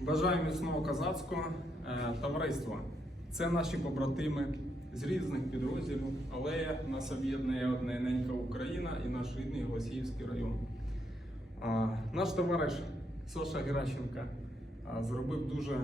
Бажаю міцного козацького Е, товариства. Це наші побратими з різних підрозділів, але нас об'єднує одне ненька Україна і наш рідний Голосіївський район. Наш товариш Соша Геращенка зробив дуже,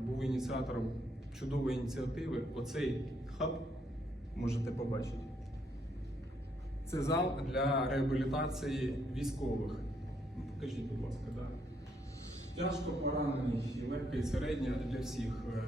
був ініціатором чудової ініціативи. Оцей хаб можете побачити. Це зал для реабілітації військових. Покажіть. Тяжко поранений і легко, і середньо для всіх. Е,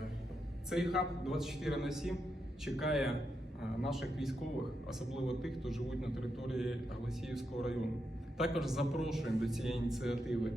Цей хаб 24 на 7 чекає е, наших військових, особливо тих, хто живуть на території Голосіївського району. Також запрошуємо до цієї ініціативи.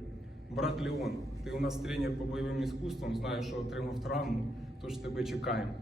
Брат Леон, ти у нас тренер по бойовим іскусствам, знаю, що отримав травму, тож тебе чекаємо.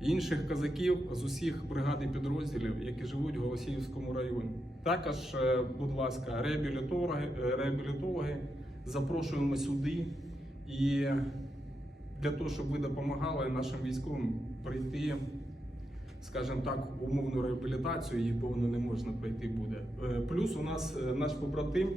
Інших козаків з усіх бригад і підрозділів, які живуть в Голосіївському районі. Також, е, будь ласка, реабілітологи, реабілітологи запрошуємо сюди і для того, щоб ви допомагали нашим військовим пройти, скажімо так, умовну реабілітацію, її повно не можна пройти буде. Е, Плюс у нас е, наш побратим,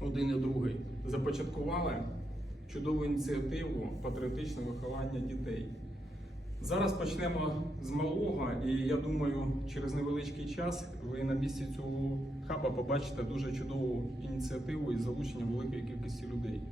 один і другий, започаткували чудову ініціативу патріотичне виховання дітей. Зараз почнемо з малого, і я думаю, через невеличкий час ви на місці цього хаба побачите дуже чудову ініціативу із залученням великої кількості людей.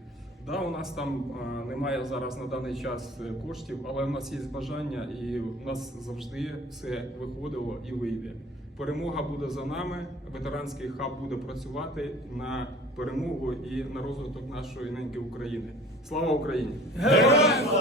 Да, у нас там немає зараз на даний час е, коштів, але в нас є бажання, і у нас завжди все виходило і вийде. Перемога буде за нами. Ветеранський хаб буде працювати на перемогу і на розвиток нашої неньки України. Слава Україні! Героям!